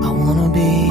I wanna be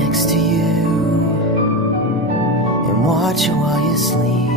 next to you and watch you while you sleep.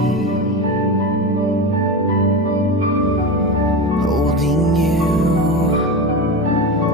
Holding you,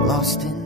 lost in.